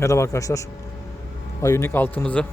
Merhaba arkadaşlar. Ioniq 6'mızı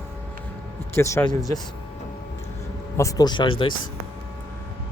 ilk kez şarj edeceğiz. Astor şarjdayız.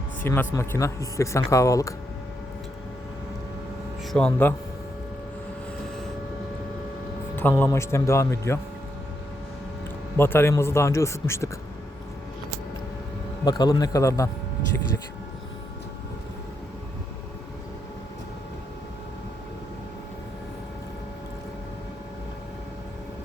Siemens makine 180 kahvalık. Şu anda tanımlama işlemi devam ediyor. Bataryamızı daha önce ısıtmıştık. Bakalım ne kadardan çekecek.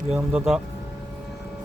Yanımda da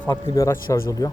farklı bir araç şarj oluyor.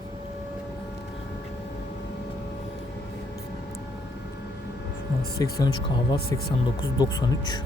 Şu an 83 kahva, 89, 93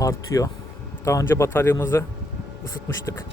artıyor. Daha önce bataryamızı ısıtmıştık.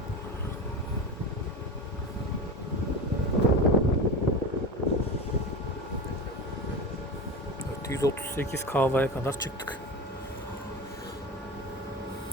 Evet, 138 kahvaya kadar çıktık.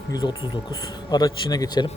139. Araç içine geçelim.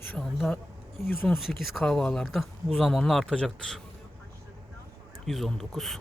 Şu anda 118 kahvalarda bu zamanla artacaktır. 119